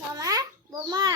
মামা বোমা।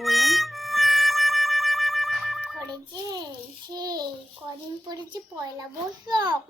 বলুন পড়েছে সে কদিন পড়েছে পয়লা বৈশাখ।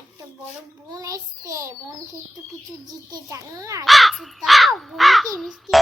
একটা বড় বোন এসছে। বোনকে একটু কিছু জিতে জানো না? কিছু দাও বোনকে মিষ্টি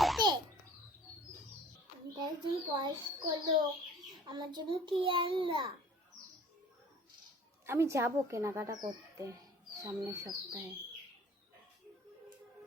খেতে একজন বয়স্ক লোক আমার জন্য কি আনলা? আমি যাব কেনাকাটা করতে সামনের সপ্তাহে।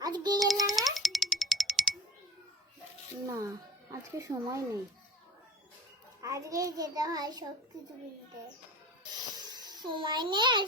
আজকে না? না আজকে সময় নেই। আজকে যেতে হয় সব কিছু কিনতে। সময় নেই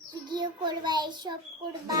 ভিডিও করবা এসব করবা।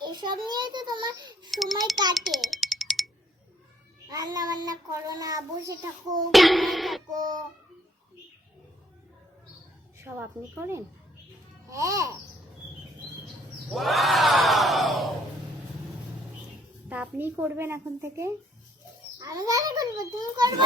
এসব নিয়ে তো তোমার সময় কাটে। রান্না বান্না করো না বসে থাকো সব আপনি করেন? হ্যাঁ। তা আপনিই করবেন এখন থেকে? আমি করব তুমি করব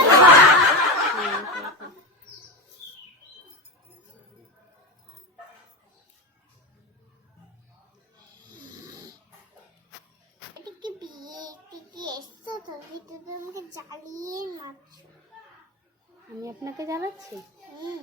আমি আপনাকে জ্বালাচ্ছি? হুম।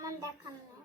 আমার দেখার না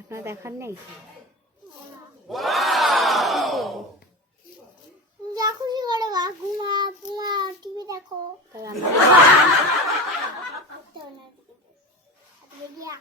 আপনার দেখার নেই? যা খুশি করো বা ঘুমা ঘুমা টিভি দেখো।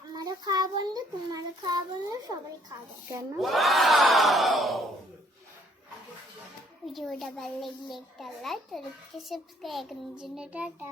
আমারও খাওয়া বন্ধ তোমারও খাওয়া বন্ধ সবাই খাওয়া কেন? ভিডিওটা ভালো লাগলে একটা লাইক আর একটা সাবস্ক্রাইব করার জন্য টাটা।